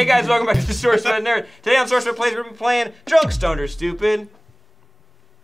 Hey guys, welcome back to the Source Fed Nerd. Today on Source Fed Plays, we're gonna be playing Drunk Stoned or Stupid.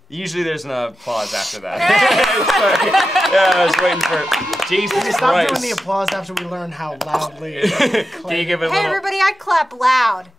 Usually there's an applause after that. Sorry. Yeah, I was waiting for it. Jesus Stop Christ. doing the applause after we learn how loudly. Can you give it a Hey little? everybody, I clap loud.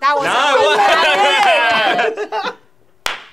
That was No,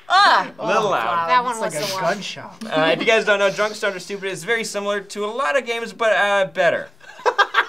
Ah, a little loud. that one It's was like a the one. gunshot. Uh, if you guys don't know, Drunk Stoned or Stupid is very similar to a lot of games, but uh, better.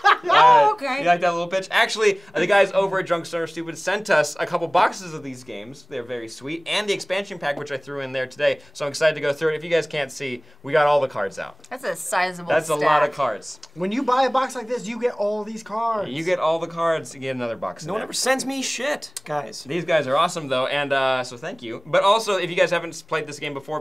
Oh, Uh, okay. You like that little pitch? Actually, the guys over at Drunk Stoned or Stupid sent us a couple boxes of these games. They're very sweet, and the expansion pack, which I threw in there today. So I'm excited to go through it. If you guys can't see, we got all the cards out. That's a sizable That's a lot of cards. When you buy a box like this, you get all these cards. You get all the cards. You get another box. No one there. ever sends me shit, guys. These guys are awesome though, and uh, so thank you. But also, if you guys haven't played this game before,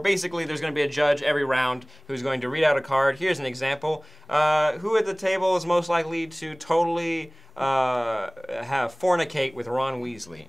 basically there's going to be a judge every round who's going to read out a card. Here's an example. Uh, who at the table is most likely to totally uh, have fornicate with Ron Weasley?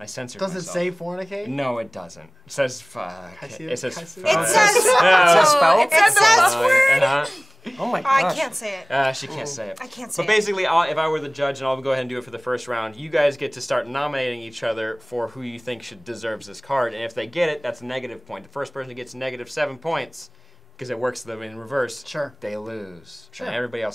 I censored Does it say fornicate? No, it doesn't. It says fuck. I see It it. says I see it. fuck. It says- Yeah. It says spell? It says It Uh, word. uh-huh. Oh my god. I can't say it. Uh, she can't say it. I can't say it. But basically, I'll, if I were the judge, and I'll go ahead and do it for the first round, you guys get to start nominating each other for who you think should deserves this card. And if they get it, that's a negative point. The first person who gets negative seven points, because it works them in reverse, Sure. they lose. Sure. And everybody else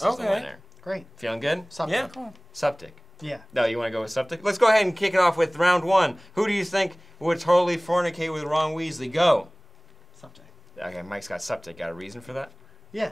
is the Okay. winner. Great. Feeling good? Something. Yeah. Suptic. Yeah. No, you want to go with Suptic? Let's go ahead and kick it off with round one. Who do you think would totally fornicate with Ron Weasley? Go. Suptic. Okay, Mike's got Suptic. Got a reason for that? Yeah.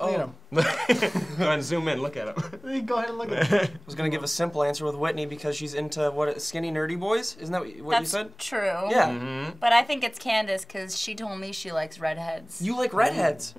Look at him. go ahead and zoom in. Look at him. Go ahead and look at him. I was gonna give a simple answer with Whitney because she's into what skinny nerdy boys. Isn't that what you said? That's true. Yeah. mm-hmm. But I think it's Candace because she told me she likes redheads. You like redheads.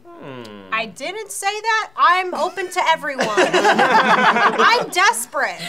I didn't say that. I'm open to everyone. I'm desperate.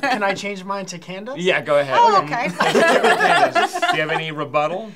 Can I change mine to Candace? Yeah, go ahead. Oh, okay. Candace, do you have any rebuttal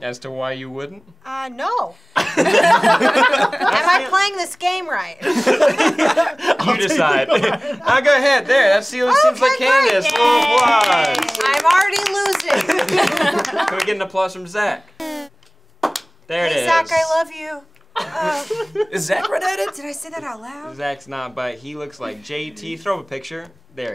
as to why you wouldn't? Uh, no. Am I playing this game right? You decide. now go ahead. There. That seems, seems like Candace. great. Little applause. I'm already losing. Can we get an applause from Zach? There it Hey, is. Zach, I love you. Uh, Is Zach redheaded? did I say that out loud? Zach's not, but he looks like JT. Throw him a picture. There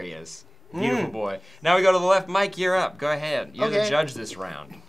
he is. Beautiful Mm. boy. Now we go to the left. Mike, you're up. Go ahead. You're the judge this round.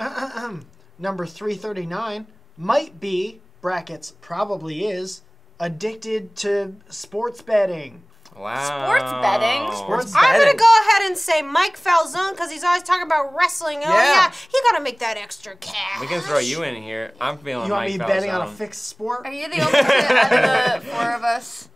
Uh, uh, um, number 339 might be, brackets, probably is, addicted to sports betting. Wow. Sports betting? Sports betting. I'm gonna go ahead and say Mike Falzone because he's always talking about wrestling. Oh Yeah. yeah, he gotta make that extra cash. We can throw you in here. I'm feeling You want Mike me betting on a fixed sport? Are you the only one out of the four of us?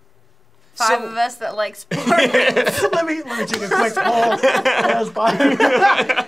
Five So- of us that like sports? let me let me take a quick poll.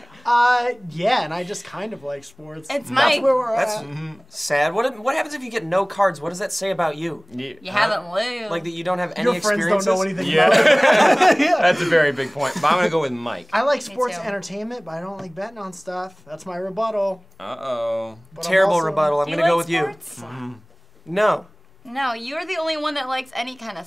Yes, bye. uh, yeah, and I just kind of like sports. It's That's Mike. where we're That's at. sad. What what happens if you get no cards? What does that say about you? You, You huh? haven't lived. Like that you don't have any Your friends experiences? don't know anything Yeah. about it. yeah. That's a very big point. But I'm gonna go with Mike. I like sports too. entertainment, but I don't like betting on stuff. That's my rebuttal. Uh oh. But I'm Terrible also- rebuttal. I'm Do you gonna go like with sports? you. No. No, you're the only one that likes any kind of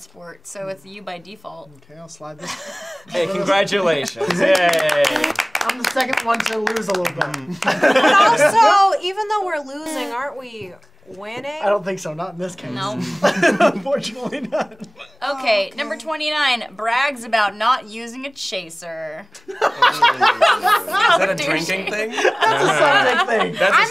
sport, so it's you by default. Okay, I'll slide this. Hey, congratulations! Yay! I'm the second one to lose a little bit. Mm. But also, even though we're losing, aren't we winning? I don't think so. Not in this case. No. Unfortunately, not. Oh, okay, number 29 brags about not using a chaser. Is that a douchey. drinking thing? Something thing. That's a I'm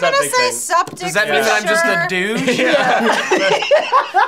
gonna say thing. Suptic. Does that for mean that I'm just a douche?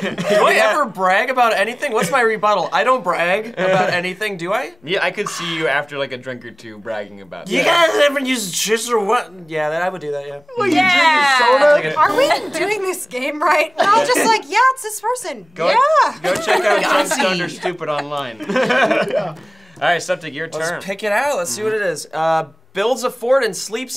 Do I ever brag about anything? What's my rebuttal? I don't brag about anything, do I? Yeah, I could see you after like a drink or two bragging about You that. guys ever use chips or what? Yeah, that I would do that. Yeah. Well, you Yeah. drinking soda? Are we doing this game right? We're all just like, yeah, it's this person. Go, yeah. go check out Drunk Yahtzee. Stupid online. All right, Suptic, your turn. Let's pick it out. Let's see what it is. Uh, builds a fort and sleeps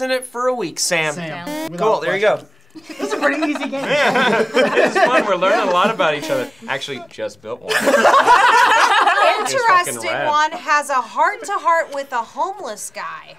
in it for a week. Sam. Sam. Sam. Cool. There you go. question. This is a pretty easy game. It's fun. We're learning a lot about each other. Actually, just built one. Interesting one has a heart to heart with a homeless guy.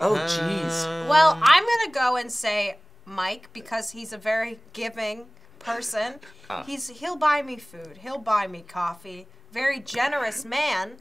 Oh, jeez. Well, I'm gonna go and say Mike because he's a very giving person. Ah. He's he'll buy me food. He'll buy me coffee. Very generous man.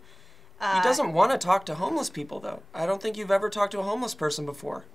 He doesn't want to talk to homeless people, though. I don't think you've ever talked to a homeless person before.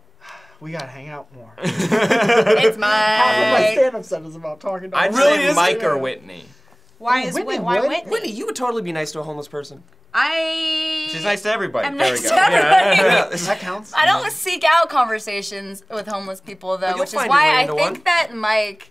We gotta hang out more. It's Half of my stand-up set is about talking to I'd really say Mike or Whitney. Why Oh, is Whitney Whitney? Why. Whitney? Whitney, you would totally be nice to a homeless person. I. She's nice to everybody. I'm there nice we to go. everybody. Yeah. That counts. I don't seek out conversations with homeless people though, which is why I think one. that Mike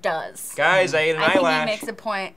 does. Guys, I ate an I think he makes a point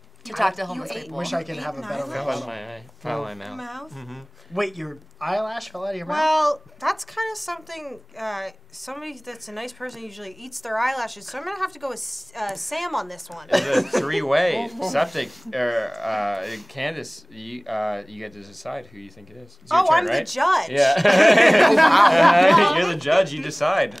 to talk to homeless ate- people. Wish I could have a better Fell out of rebuttal. my eye. Fell out my mouth. Mouth. Mm-hmm. Wait, your eyelash fell out of your mouth? Well, that's kind of something. Uh, somebody that's a nice person usually eats their eyelashes, so I'm gonna have to go with uh, Sam on this one. It's a three-way Suptic. Or uh, Candace, you uh, you get to decide who you think it is. It's your oh, turn, I'm right? the judge. Yeah. Oh, wow. You're the judge. You decide.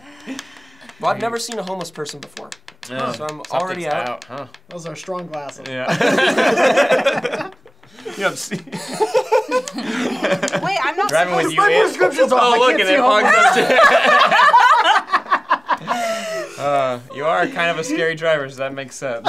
Well, I've never seen a homeless person before. Yeah. So I'm Suptic's already out. huh? Those are strong glasses. Yeah. you know, see- Wait, I'm not Driving with you My in. prescription's off. Oh, look at see it. homeless. Fogs uh, you are kind of a scary driver, so that makes sense.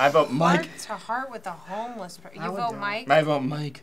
I vote Mike. Heart to heart with a homeless person. You vote. Mike? I vote Mike.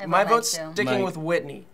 I My vote Mike, vote's too. sticking Mike. with Whitney.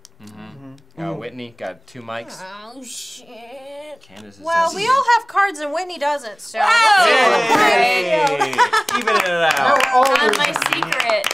Oh, Whitney got two mics. Oh shit. Candace is Well, sassy. we all have cards and Whitney doesn't, so. Hey! Even it Now out. we're all Found losing. my secret.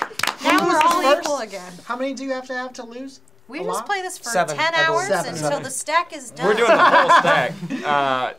Now Who we're loses all first? equal again. How many do you have to have to lose? We A just lot? play this for Seven, 10 hours Seven. until Seven. the stack is done. We're doing the whole stack. Uh,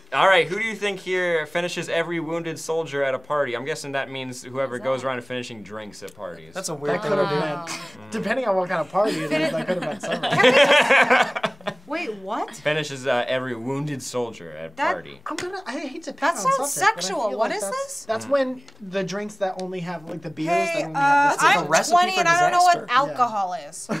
all right, who do you think here finishes every wounded soldier at a party? I'm guessing that means whoever What's goes around finishing drinks at parties. That's a weird That thing could to have do. been, depending on what kind of party it is, that could have been seven. Wait, what? finishes uh, every wounded soldier at a That- party. I'm gonna. I hate to pick That on sounds Suptic, but I sexual. feel What like is that's- this? That's when the drinks that only have like the beers that Hey, only uh, have this. like a I'm recipe 20 for and I don't know what disaster. alcohol is.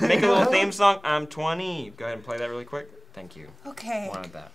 Make a little theme song. I'm 20. Go ahead and play that really quick. Thank you. Okay. Wanted that.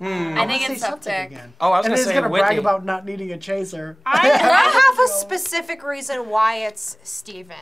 Hmm. I think it's something Suptic. again. Oh, I was and gonna he's say gonna Whitney. brag about not needing a chaser. I, I have a specific reason why it's Steven.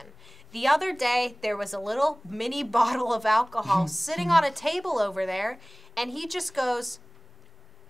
The other day, there was a little mini bottle of alcohol sitting on a table over there, and he just goes,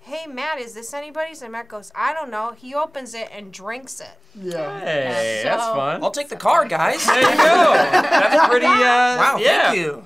Hey, Matt, is this anybody's? And Matt goes, I don't know. He opens it and drinks it. Yeah. Hey, So- that's fun. I'll take the car, guys. There you go. That's pretty. Uh, Wow, yeah. thank you.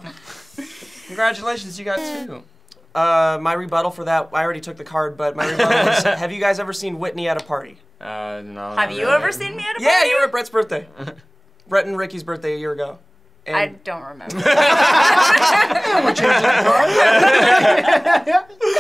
Congratulations, you got two. Uh, my rebuttal for that, I already took the card, but my rebuttal is, have you guys ever seen Whitney at a party? Uh, no. Have you really. ever seen me at a party? Yeah, you were at Brett's birthday. Brett and Ricky's birthday a year ago. And I don't remember.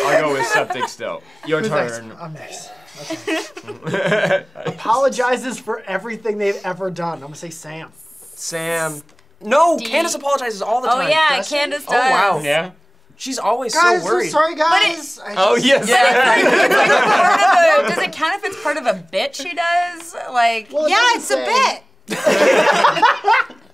I'll go with Suptic still. Your Who's next? turn. I'm next. Okay. Apologizes for everything they've ever done. I'm gonna say Sam. Sam. No, D. Candace apologizes all the oh time. Oh yeah, Candace Does she? Candace Oh, wow. yeah. She's always Guys, so I'm worried. sorry, it- guys. I Oh just- yes. It's like part of a, does it count if it's part of a bit she does? Like, Well, yeah, doesn't it's a bit.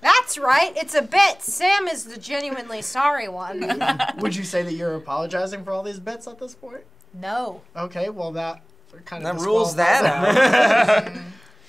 That's right. It's a bit. Sam is the genuinely sorry one. Would you say that you're apologizing for all these bits at this point? No. Okay, well that kind of That rules that out.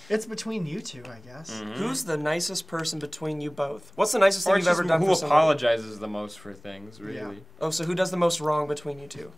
It's between you two, I guess. Mm-hmm. Who's the nicest person between you both? What's the nicest Or thing you've ever done who for somebody? apologizes the most for things, really. Yeah. Oh, so who does the most wrong between you two?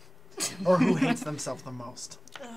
Or who hates themselves the most? Oh.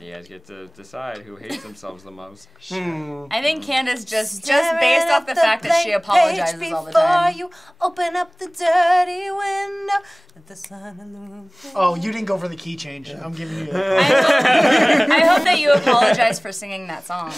You guys get to decide who hates themselves the most. Hmm. I think Candace just just based off the, fact that she apologizes all the before time. you open up the dirty window. Let the sun illuminate. Oh, you didn't go for the key change. I'm giving you I the hope, I hope that you apologize for singing that song.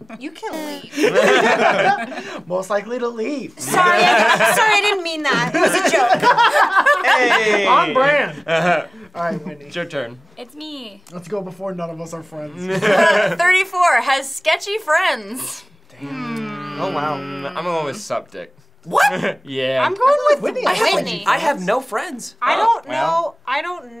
You can leave. most likely to leave. Sorry, I, sorry, I didn't mean that. It was a joke. Hey! On brand. All right, Whitney. It's your turn. It's me. Let's go before none of us are friends. 34 has sketchy friends. Damn. Oh wow. I'm going with Suptic. What? yeah. I'm going with Whitney, Whitney. I have Whitney. I have no friends. I Oh, don't well. know. I don't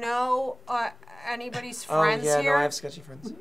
know uh, anybody's friends oh yeah, here, no, I have sketchy friends.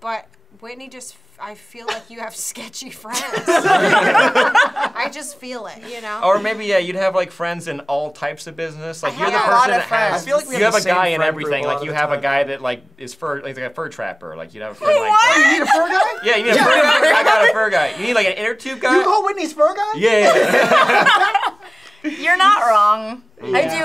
but Whitney just. I feel like you have sketchy friends. I just feel it, you know. Or maybe yeah, you'd have like friends in all types of business. Like I you're the a person lot of that has. I feel like we you have have a guy in everything. Like you the have a guy that like is fur, like a fur trapper. Like you'd have a friend like. You need a fur guy? Yeah, you need a fur guy. I got a fur guy. You need like an inner tube guy. You call Whitney's fur guy? yeah. You're not wrong. I do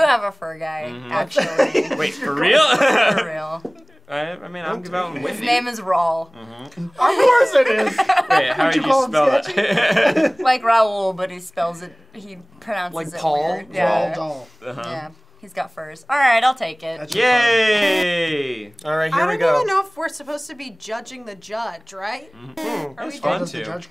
have a fur guy, mm-hmm. actually. Wait, for real? For real. I, I mean, I'm going with His name is Raul. Of course it is. Wait, how Would did you you spell that? Like Raul, but he spells it, he pronounces Like it Paul? weird. Yeah. Roald Dahl. Uh-huh. Yeah. He's got furs. All right, I'll take it. That's. Yay! All right, here we go. I we don't even know if we're supposed to be judging the judge, right? Mm-hmm. Hmm. Are we It's fun Does the judge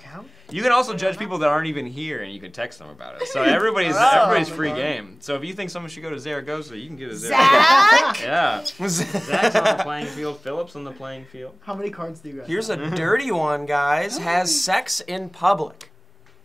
count? You can also judge people that aren't even here, and you can text them about it. So everybody's Oh. everybody's free game. So if you think someone should go to Zaragoza, you can go to Zaragoza. Zach? Yeah. Zach's on the playing field. Philip's on the playing field. How many cards do you guys? Here's have? a dirty one, guys. Has sex in public.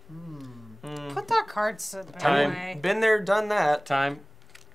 Hmm. Hmm. Put that card so Time. Been there, done that. Time.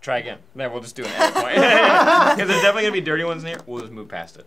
Try again. Then we'll just do an edit point. Because there's definitely gonna be dirty ones in here. We'll just move past it.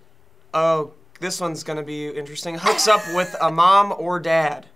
Oh, this one's gonna be interesting. Hooks up with a mom or dad.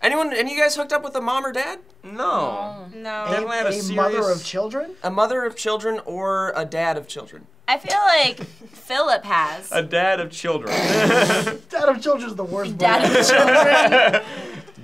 Anyone? Any of you guys hooked up with a mom or dad? No. No. a, Definitely had a a mother of children. A mother of children or a dad of children? I feel like Philip has. A dad of children. Dad of children is the worst. Dad word. of children.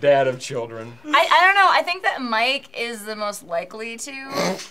dad of children. I, I don't know. I think that Mike is the most likely to, mm.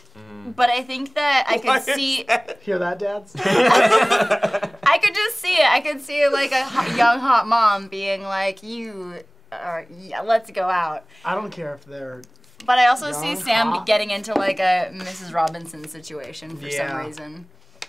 But I think that I Why could is see. Hear that, dads? I could just see it. I could see like a hot, young hot mom being like, "You, are, yeah, let's go out." I don't care if they're. But I also see Sam hot. getting into like a Mrs. Robinson situation for Yeah. some reason.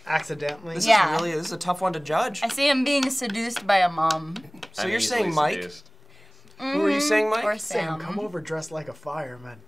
accidentally. This Yeah. is really this is a tough one to judge. I see him being seduced by a mom. So I'm you're saying Mike? seduced. Who are you mm-hmm. saying, Mike? Or Sam, Sam. come over dressed like a fireman.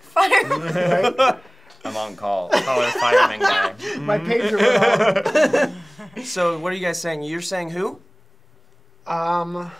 Fire. Right? I'm on call. Call it fireman guy. My pager went off. So what are you guys saying? You're saying who? Um,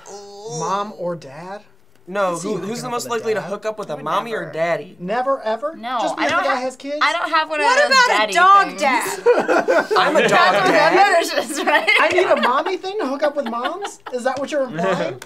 mom or dad? No, who, who's the most likely to hook up with a Would mommy or daddy? Never ever. No, Just I because don't the guy ha- has kids. I don't have one What of those about a dog things. dad? I'm a dog That's what dad. that is, right? I need a mommy thing to hook up with moms. Is that what you're implying?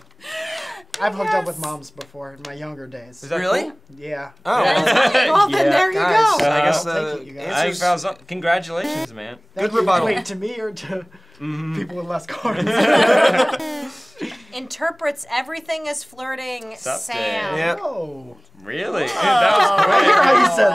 I've hooked up with moms before in my younger days. Is that Really? cool? Yeah. Oh, Well, then Yeah. there you guys, go. I guess Uh, the Take it, you guys. I answer's- found. Congratulations, man. Thank Good you. rebuttal. Wait, to me or to people with less cards? Interprets everything as flirting. Sup, Sam. Dave? Yep. oh. Really? I hear how you said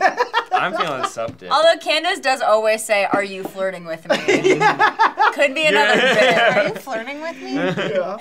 that. I'm feeling Suptic. Although Candace does always say, "Are you flirting with me?" Could be another Yeah. bit. Are you flirting with me? Yeah.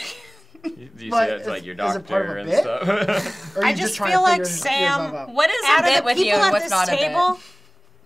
You, you But say that to like your is it part of doctor and stuff. I you just feel like Sam- What is Out a bit with you at what's this not a table, bit?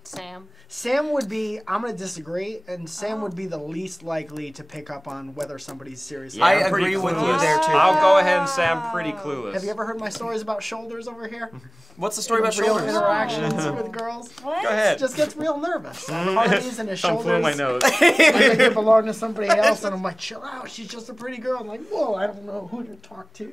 Sam. Sam would be. I'm gonna disagree, and Sam Oh. would be the least likely to pick up on whether somebody's serious. Yeah, I I'm pretty agree with you there too. I'll go ahead and say I'm pretty clueless. Have you ever heard my stories about shoulders over here? What's the story about real shoulders? interactions with girls? What? Go ahead. Just gets real nervous. On parties and his shoulders. flew in my nose. like they belong to somebody else, and I'm like, chill out. She's just a pretty girl. I'm like, whoa, I don't know who to talk to.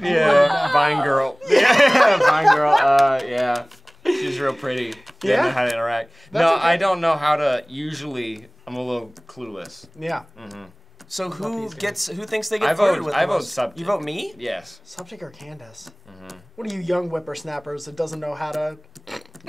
Yeah, Vine girl. Yeah, Vine girl. Uh, yeah, she's real pretty. Didn't Yeah? know how to interact. That's no, okay. I don't know how to. Usually, I'm a little clueless. Yeah. Mm-hmm. So who gets? Who thinks they get I flirted vote- with? I vote Suptic. You vote me? Yes. Suptic or Candace? Mm-hmm. What are you young whippersnappers that doesn't know how to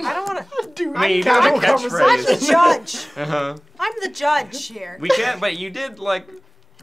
I don't want to. do I mean, you do casual the catchphrase. I'm the judge. Uh huh. I'm the judge here. We can't. But you did like.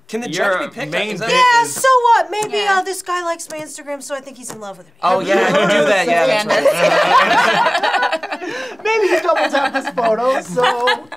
Can the Your judge be picked? main Is that- Yeah, is- so what? Maybe Yeah. uh, this guy likes my Instagram, so I think he's in love with me. Oh yeah, you do that. Yeah, that's right. Candace. Maybe you double tapped this photo, so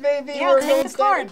maybe Yeah, we're take gonna the card.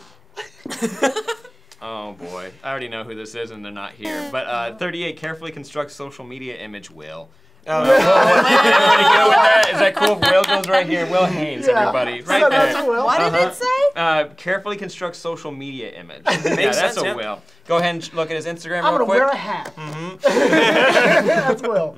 Oh boy, I already know who this is, and they're not here. But uh, 38 carefully constructs social media image. Will. Oh, Everybody good with that? Is that cool? Will goes right here. Will Haynes, Yeah. everybody, So right that's there. Will. What did Uh-huh. it say? Uh, carefully construct social media image. yeah, that's sense, a yeah. Will. Go ahead and look at his Instagram I'm real gonna quick. wear a hat. Mm-hmm. That's Will.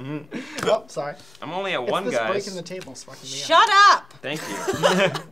Oh, sorry. I'm only at It's one, this breaking the table's fucking me up. Shut up, Thank you.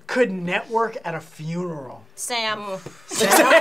Could network at a funeral. Sam. Sam.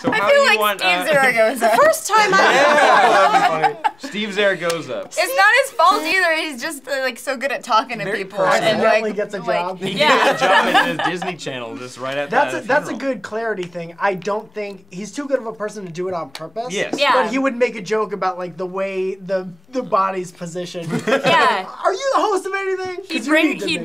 So how I do feel you like want Steve uh, Zaragoza. First time I. Yeah, that'd be funny. Steve Zaragoza. It's not his fault either. He's just uh, like so good at talking to Very people personal. and Accidentally like gets a like- job. He Yeah. did a job at the Disney Channel just right at That's that a, that's a good clarity thing. I don't think he's too good of a person to do it on purpose. Yes. Yeah. But he would make a joke about like the way the the body's positioned. Yeah. Are you the host of anything? 'Cause He'd bring he'd be.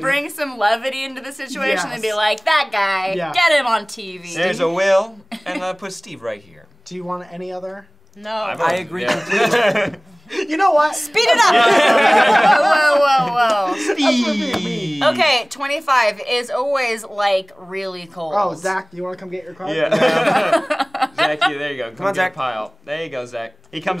bring some levity into the situation and be like, "That guy, Yeah. get him on TV." There's a Will, and uh, put Steve right here. Do you want any other? No. I agree Yeah. You know what? Speed it up. whoa, whoa, whoa, Steve. whoa. Okay, 25 is always like really cold. Oh, Zach, do you want to come get your card? Yeah. Zach, you, there you go. Come, on, get a Zach. Pile. There you go, Zach. He comes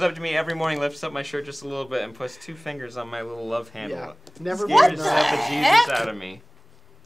up to me every morning, lifts up my shirt just a little bit, and puts two fingers on my little love handle. Yeah. Never Scares been the uh, bejesus out of me.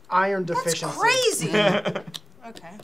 iron deficiency. That's crazy. okay.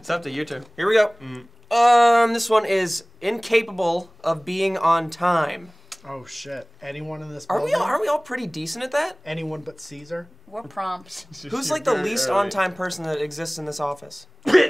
It's up to you two. Here we go. Mm. Um, this one is incapable of being on time. Oh shit! Anyone in this Are we all, are we all pretty decent at that? Anyone but Caesar? We're prompt. Who's like the least on time person that exists in this office?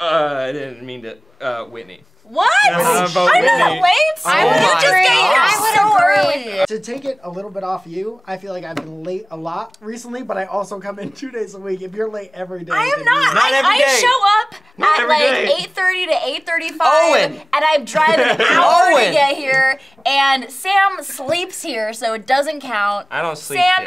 Uh, I didn't mean to. Uh, Whitney. What? Uh, vote I'm Whitney. not late. I would just agree. getting I out would so agree. early. To take it a little bit off you, I feel like I've been late a lot recently, but I also come in two days a week. If you're late every day, I am not. Not I, every I day. show up Not at like 8:30 to 8:35, Owen. and I drive an hour Owen. to get here. And Sam sleeps here, so it doesn't count. I don't sleep Sam,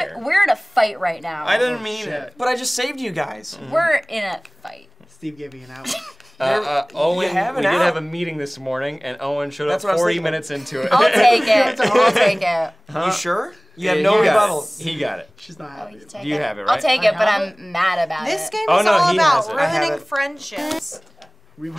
here. we're in a fight right now. I didn't Oh, mean shit. it. But I just saved you guys. We're in a fight. Steve gave me an out. Uh, uh, Owen, have we an did have a meeting this morning, and Owen showed That's up 40 minutes into it. I'll take it. I'll take it. You sure? You have Yeah, no he rebuttal. it. He got it. She's not Oh, happy. you You it. have it, I'll take I it, but have I'm mad about This it. This game Oh, is no, all about has it. I have ruining friendships.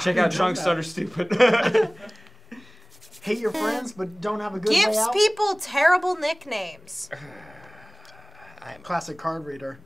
Check out done Trunks that. Stutter Stupid. Hate your friends, but don't have a good way Gives out. people terrible nicknames. I'm Classic card reader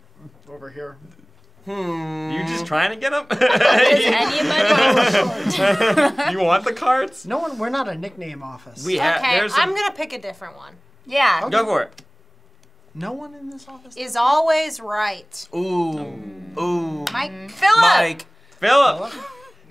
over here. Hmm. you just trying to get him? Does anybody? you want the cards? No one. We're not a nickname office. We have. Okay, there's I'm some- gonna pick a different one. yeah. Go for it. No one in this office. Is always right. Ooh. Ooh. Mike. Philip. Mike. Philip. Philip.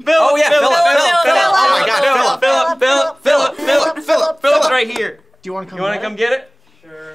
Oh, yeah, Philip, Philip, Philip. Oh my God, Philip. Philip. Philip. Philip. Philip. Philip's right here. Do you want to come? You want to come get it?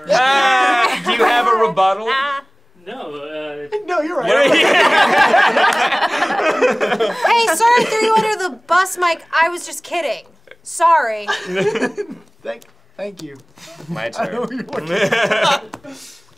Ah, do you have a rebuttal? Ah. No, uh, No, you're right. What Hey, sorry I threw you under the bus, Mike. I was just kidding. Sorry. Thank, thank you. My I know turn. you're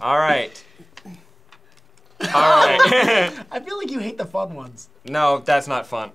All right. All right. I feel like you hate the fun ones. no, that's not fun.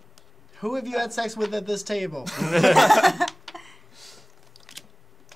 Who have you had sex with at this table?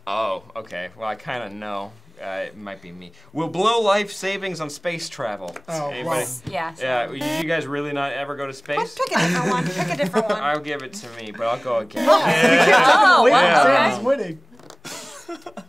Oh, okay. Well, I kind of know. Uh, it might be me. Will blow life savings on space travel. Oh, Anybody? wow. Yeah. Yeah. Did you guys really not ever go to space? Pick a different one. Pick a different one. I'll give it to me, but I'll go again. Oh, Wait, wow. Sam's winning.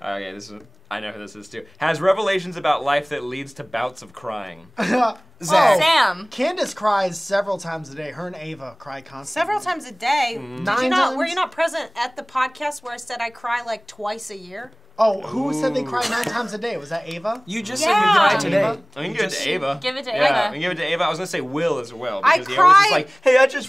Okay, this is. I know who this is too. Has revelations about life that leads to bouts of crying. Zach. Sam. Candace cries several times a day. Her and Ava cry constantly. Several times a day. Did you Nine not? Were you not present at the podcast where I said I cry like twice a year? Oh, who said they cry nine times a day? Was that Ava? You just Yeah. said you cried today. Ava? I can give it to Ava. Give it to yeah, Ava. I can give it to Ava. I was gonna say Will as well I because he always is cry- like, "Hey, I just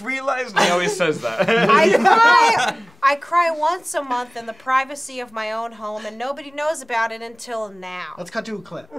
realized." And he always says that. I cry. I cry once a month in the privacy of my own home, and nobody knows about it until now. Let's cut to a clip.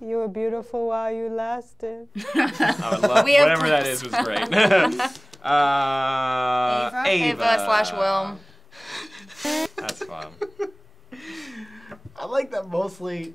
You were beautiful while you lasted. I would love We whatever that is was great. uh, Ava. Ava slash Will. That's fun. I like that mostly,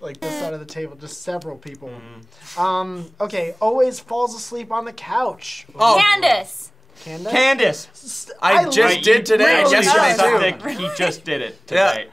like this side of the table, just several people. Mm-hmm. Um. Okay. Always falls asleep on the couch. Oh, Candace. Candace. Candace. I just Right, did you today and really yesterday just too. think He just did it Yeah. today.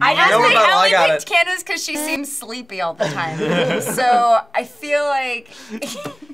I No honestly rebuttal, I I only got picked it. Candace because she seems sleepy all the time. so I feel like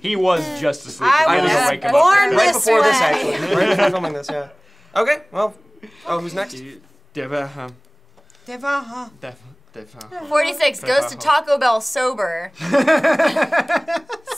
He was just asleep. I I had to go was wake him born up. Right this before this, way. actually. Right before filming this, yeah. Okay, well. Oh, who's next? Deva, Devaha. def, def, uh, 46 goes to Taco Bell sober.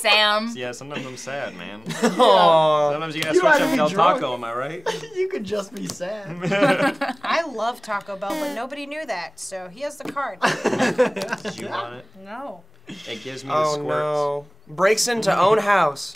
Sam. Yeah, sometimes I'm sad, man. Aww. Sometimes you gotta You switch had to up be Del drunk. Taco, am I right? you could just be sad. I love Taco Bell, but nobody knew that, so he has the card. Did you want it? no. It gives me the Oh squirts. no. Breaks into own house.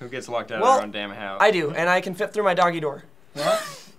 Who gets locked out Well, of their own damn house? I do, and I can fit through my doggy door.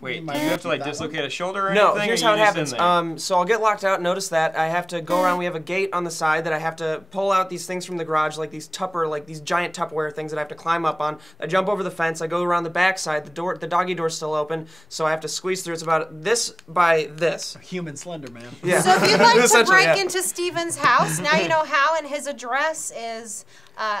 Wait, do you have have to like that one. dislocate a shoulder or No, anything? here's or how it happens. Um, so I'll get locked out. Notice that I have to go around. We have a gate on the side that I have to pull out these things from the garage, like these Tupper, like these giant Tupperware things that I have to climb up on. I jump over the fence. I go around the back side. The door, the doggy door's still open, so I have to squeeze through. It's about this by this. Human Slender Man. Yeah. So if you'd like to break yeah. into Steven's house, now you know how, and his address is uh,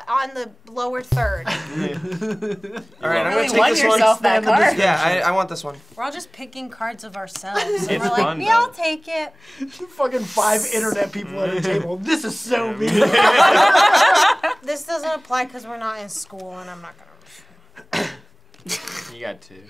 on the lower third. All right, I'm Really gonna take this one. that Stand the card. Yeah, I, I want this one. We're all just picking cards of ourselves. and It's we're like, fun, Yeah, I'll take it. Fucking five internet people at a table. This is so mean. this doesn't apply because we're not in school, and I'm not gonna. You got two.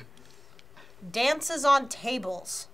Dances on tables.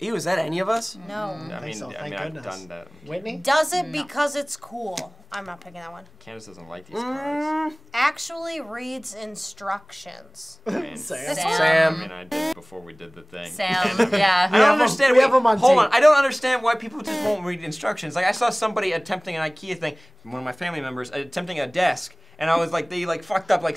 Ew, is that any of us? No. I think mean, so, I thank mean, I've goodness. done that. Whitney? Does it because it's cool. I'm not picking that one. Candace doesn't like these cards. Mm. Actually reads instructions. I mean, Sam. Sam. I mean, I did before we did the thing. Sam, And, I mean, yeah. I don't have 'em- understand. we have have 'em on hold tape. on. I don't understand why people just won't read instructions. Like I saw somebody attempting an IKEA thing. One of my family members attempting a desk, and I was like, they like fucked up like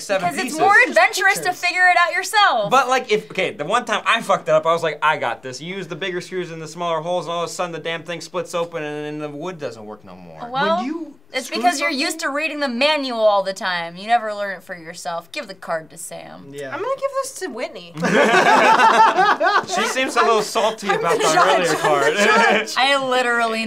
seven Because pieces. it's more adventurous to figure it out yourself. But like if okay, the one time I fucked it up, I was like, I got this. You use the bigger screws in the smaller holes, and all of a sudden the damn thing splits open, and then the wood doesn't work no more. well, when you it's screw because you're used to reading the manual all the time. You never learn it for yourself. Give the card to Sam. Yeah. I'm gonna give this to Whitney. She seems a little salty about the earlier card. I literally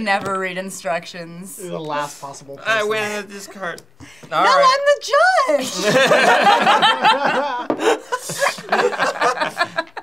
never read instructions. the last possible person. I win with this card. All no, right. I'm the judge.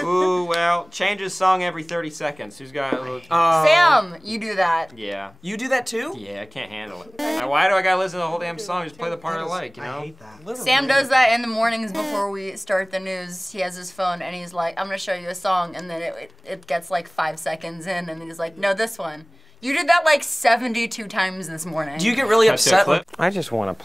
Ooh, well, changes song every 30 seconds. Who's got a little... Uh, Sam, you do that. Yeah. You do that too? Yeah, I can't handle it. Now, why do I gotta listen to the whole damn song? Just play the part I That is- like, you know? I hate that. Sam does that in the mornings before we start the news. He has his phone and he's like, I'm going to show you a song. And then it, it, it gets like five seconds in. And then he's like, no, this one. You did that like 72 times this morning. Do you get really Can I see a upset I just want to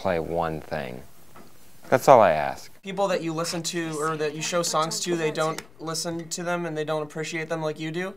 play one thing. That's all I ask. people that you listen to or that you show songs to? They don't listen to them and they don't appreciate them like you do.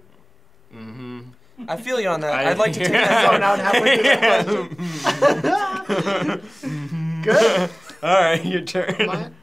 Mm-hmm. I feel you on that. I- I'd like to take that Going out halfway through that question. Good. All right, your turn. Matt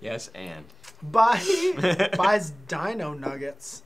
Yes, and. buy, buys dino nuggets.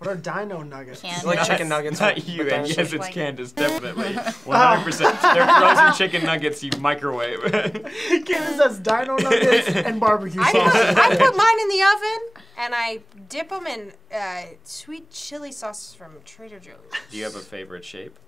What are dino nuggets? Can't. like chicken nuggets. Not you, and yes, it's Like- Candace, definitely. 100%. They're frozen chicken nuggets you microwave. Candace has dino nuggets and barbecue I sauce. put, I put mine in the oven and I dip them in uh, sweet chili sauce from Trader Joe's. Do you have a favorite shape?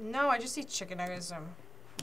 No, I just eat chicken nuggets and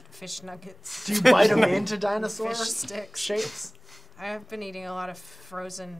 fish nuggets. Do you bite them into dinosaur Fish sticks. shapes? I've been eating a lot of frozen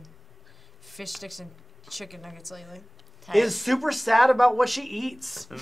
fish sticks and chicken nuggets lately. Is super sad about what she eats.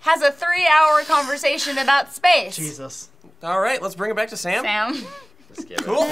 Has a three hour conversation about space. Jesus. All right, let's bring it back to Sam. Sam. Let's give it. Cool.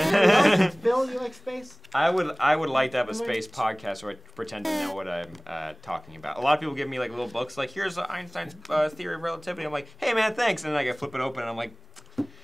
Phil, you like space? I would I would like to have a space podcast where I pretend to know what I'm uh, talking about. A lot of people give me like little books, like here's Einstein's uh, theory of relativity. I'm like, hey man, thanks, and then I get flip it open, and I'm like,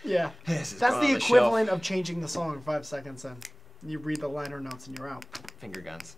Yeah. this is That's the on shelf. equivalent of changing the song five seconds in. You read the liner notes and you're out. Finger guns.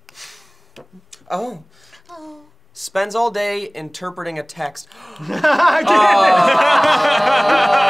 Oh. oh. Spends all day interpreting a text. I did it!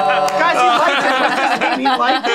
Oh. Guys, he liked it, but does that mean he liked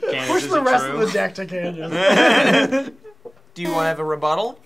it? Candace, Push the rest true? of the deck to Candace. Do you want to have a rebuttal?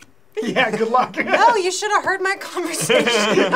yeah, good luck. No, you should have heard my conversation.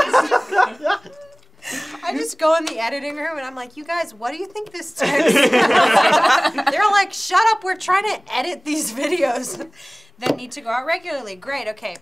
I just go in the editing room and I'm like, you guys, what do you think this text? They're like, shut up, we're trying to edit these videos that need to go out regularly. Great, okay.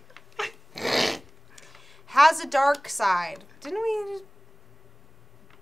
Has a dark side. Didn't we?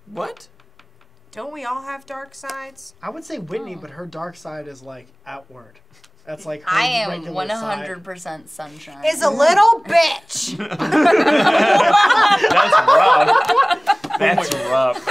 What? Don't we all have dark sides? I would say Whitney, oh. but her dark side is like outward. That's like her I am 100% sunshine. Is a little bitch. That's rough. That's rough. Do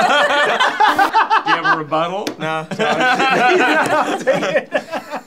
you have a rebuttal? No.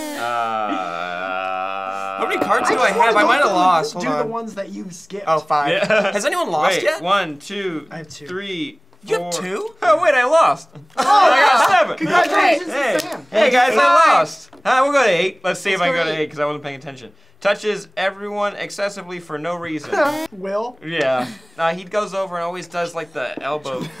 Uh, How many cards do I have? I might have lost. Hold Do the ones that you skipped. Oh, five. Yeah. Has anyone lost Wait, yet? one, two, I have two. three, You have two? Oh wait, I lost. Oh, I got seven. Congratulations Hey, Sam. hey guys, I lost. Uh, we'll go to eight. Let's see if Let's I go go to to eight. eight because I wasn't paying attention. Touches everyone excessively for no reason. Will. yeah. Uh, he goes over and always does like the elbow like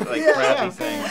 Yeah, crappy yeah. thing.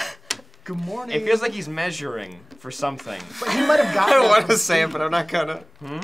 Good morning. It feels like he's measuring for something. But he might have got- I don't want to say it, but I'm not gonna. Hmm?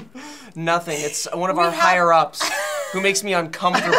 Nothing. It's one of We our have- higher ups who makes me uncomfortable.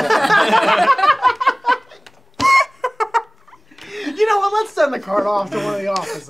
You know what? Let's send the card off to one of the offices.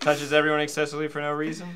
Touches everyone excessively for no reason.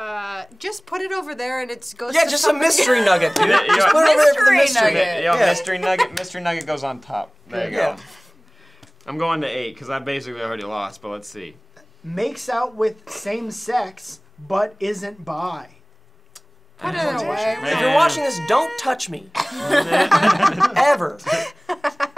Uh, just put it over there and it goes. yeah, to just a mystery nugget, dude. Yeah, Just yeah. put it over there for the Mystery mystery. nugget. Yo, Yeah. mystery nugget. Mystery nugget goes on top. There you Yeah. go. I'm going to eight because I basically already lost. But let's see. Makes out with same sex but isn't bi. Put it away. If you're watching this, don't touch me. Ever.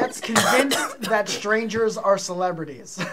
Gets convinced that strangers are celebrities.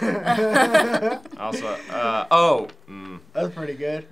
Also, uh, oh, mm, That's pretty good.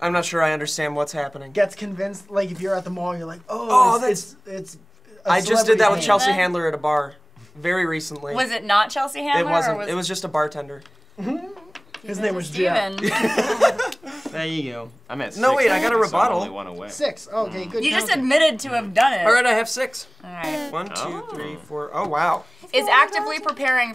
I'm not sure I understand what's happening. Gets convinced, like if you're at the mall, you're like, oh, Oh, it's, it's, it's a I just did that with Chelsea name. Handler at a bar very recently. Was it not Chelsea Handler? it wasn't. Or was It was just a bartender. His name was Jeff. Steven. there you go. I'm at. six. No, wait, I got a rebuttal. only one away. Six. Okay, good. you just admitted to have done it. All right, I have six. All right. One, two, Oh. three, four. Oh wow. Is actively preparing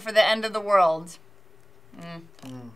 for the end of the world. mm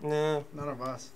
Nah. None of us.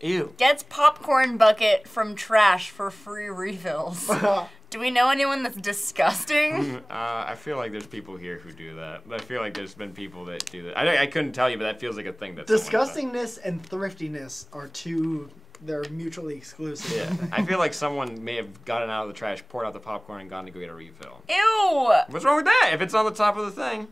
Ew. Gets popcorn bucket from trash for free refills. Do we know anyone that's disgusting? Uh, I feel like there's people here who do that. But I feel like there's been people that do that. I, I couldn't tell you, but that feels like a thing that. someone's done. Disgustingness and thriftiness are two. They're mutually exclusive. Yeah, I feel like someone may have gotten out of the trash, poured out the popcorn, and gone to go get a refill. Ew. What's wrong with that? If it's on the top of the thing,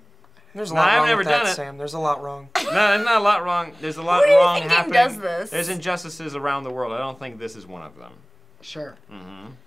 There's a No, lot I've wrong never with that, it. Sam. There's a lot wrong. no, there's not a lot wrong. There's a lot Who do you wrong thinking happening. does this? There's injustices around the world. I don't think this is one of them. Sure.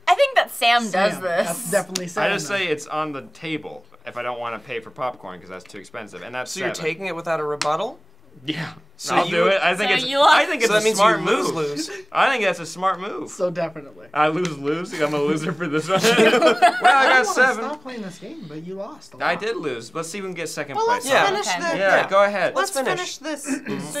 I think that Sam, does this. That's definitely Sam. I just say it's on the table if I don't want to pay for popcorn because that's too expensive, and that's So you're taking it without a rebuttal? Yeah, So I'll you- do it. I think So it's. you lost. I think it's so that a means smart you move. lose, lose. I think that's a smart move. So definitely. I lose, lose. I'm a loser for this one. well, I I got wanna seven. Stop playing this game, but you lost. A I lot. did lose. Let's see if we can get second Well, place. let's Yeah. finish Okay. the. Yeah, Yeah. go ahead. Let's Let's finish. finish this. Mm-hmm. So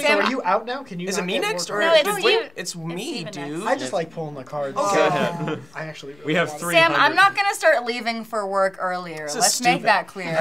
Sam, are you out now? Can you? Is it me next or No, it's it's, you. it's me, Steven dude? I just like pulling the cards. Go ahead. I actually. Really We have three. Sam, I'm not gonna start leaving for work earlier. Let's make that clear.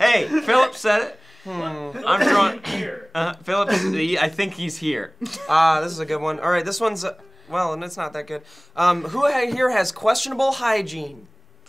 Hey, Philip said it. Hmm. I'm drawing. Uh, Philip, he- I think he's here. Ah, this is a good one. All right, this one's uh, well, and it's not that good. Um, who ha- here has questionable hygiene?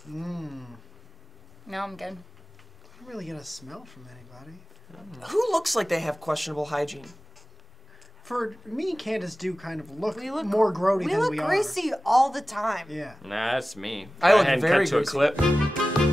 no, I'm good. I don't really get a smell from anybody. Who looks like they have questionable hygiene? For me and Candace do kind of look, We look- more grody We than look we greasy all the time. Yeah. Nah, that's me. I Go look ahead and very cut to a greasy.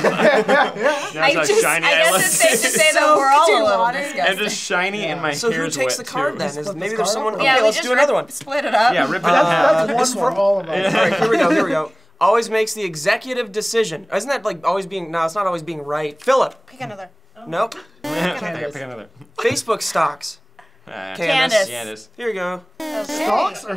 clip. I, just, shiny I I guess it's safe to say that we're all a too little water. I'm just shiny and my So who takes the card too. then? Is maybe there's someone. up? Okay, yeah, let's just do another one. Split it up. Yeah, rip it But that's, in Uh, that's one this for one. all of us. All right, here we go. Here we go. Always makes the executive decision. Isn't that like always being? No, it's not always being right. Philip. Pick another. Nope. half. Candace. Pick another. Facebook stocks. Uh, Candace. Candace. Here we go. Stocks or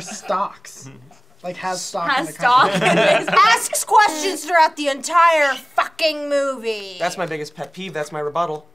stocks? Like has stock in the stock. company. Asks questions throughout the entire fucking movie. That's my biggest pet peeve. That's my rebuttal.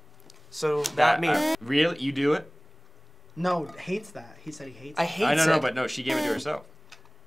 So that means uh, really? You do it? No, hates that. He said he hates. I it. hate I don't know, but no, she gave it to herself.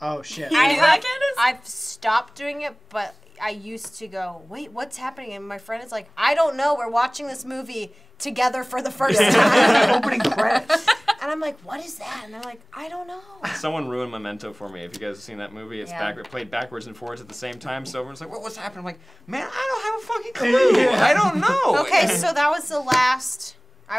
Oh shit. I do have. I've stopped doing it, but I used to go, wait, what's happening? And my friend is like, I don't know. We're watching this movie together for the first time. Opening credits. And I'm like, what is that? And they're like, I don't know. Someone ruined Memento for me. If you guys have seen that movie, it's Yeah. back. It played backwards and forwards at the same time. So everyone's like, "What? What's happening?" I'm like, "Man, I don't have a fucking clue. I don't know." Okay, so that was the last. I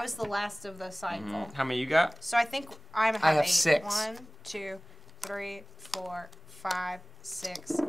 was the last of the cycle. Mhm. How many you got? So I think I'm have, I have eight. six. One, two, three, four, five, six,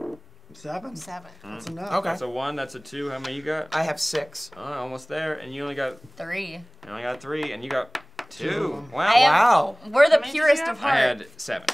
Seven. seven. That's enough. Okay. That's a one. That's a two. How many you got? I have six. Oh, almost there. And you only got Three. you only got three, and you got two. Two. Wow. I have- Wow. We're the many did you purest have? of I had seven.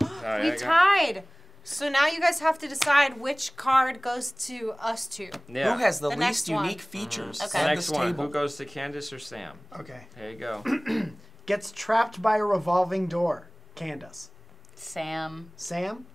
Sorry, We I tied. So now you guys have to decide which card goes to us two. Yeah. Who has the, The least mm-hmm. next one. unique features Okay. the next this one? table? Who goes to Candace or Sam? Okay. There you go. Gets trapped by a revolving door. Candace. Sam. Sam.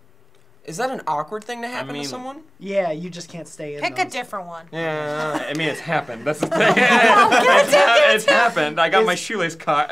Is that an awkward thing to happen mean- to someone? Yeah, you just can't stay in. Pick a different one. Yeah. I mean, it's happened. That's the thing. it's, ha- it's happened. I got my shoelace caught.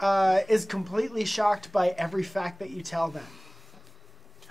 Uh, is completely shocked by every fact that you tell them.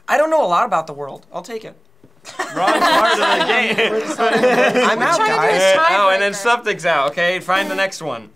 I don't know a lot about the world. I'll take it. Wrong part of the game. I'm out, trying to guys. this- oh, and then tiebreaker. something's out. Okay, find the next one.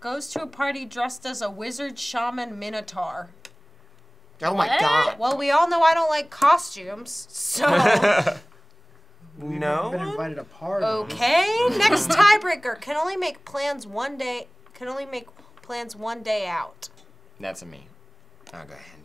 Goes to a party dressed as a wizard, shaman, minotaur. Oh my What? god. Well, we all know I don't like costumes, so We've No. been invited to party. okay. Next tiebreaker can only make plans one day. Can only make plans one day out. That's a me. I'll go ahead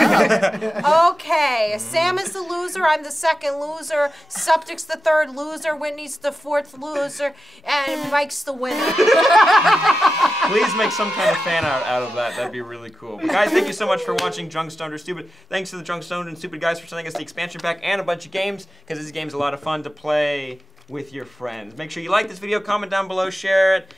and. Oh. Okay, Sam is the loser. I'm the second loser. Suptic's the third loser. Whitney's the fourth loser, and Mike's the winner. Please make some kind of fan art out of that. That'd be really cool. But guys, thank you so much for watching Drunk Stoned or Stupid. Thanks to the Drunk Stoned and Stupid guys for sending us the expansion pack and a bunch of games, because this game's a lot of fun to play with your friends. Make sure you like this video, comment down below, share it,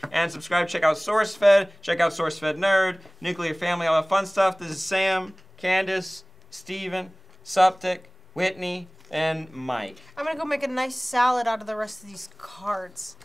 and subscribe. Check out SourceFed. Check out SourceFed Nerd, Nuclear Family, all that fun stuff. This is Sam, Candace, Steven, Suptic, Whitney, and Mike. I'm gonna go make a nice salad out of the rest of these cards.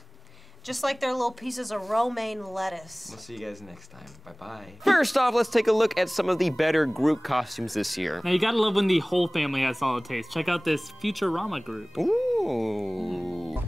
Just like they're little pieces of romaine lettuce. We'll see you guys next time. Bye-bye. First off, let's take a look at some of the better group costumes this year. Now you gotta love when the whole family has solid taste. Check out this Futurama group. Ooh. Uh,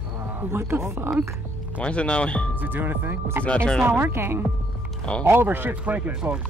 what the fuck? Why is it not? Is it doing a thing? What's It's it not It's not working. Oh. All of our shit's breaking, folks.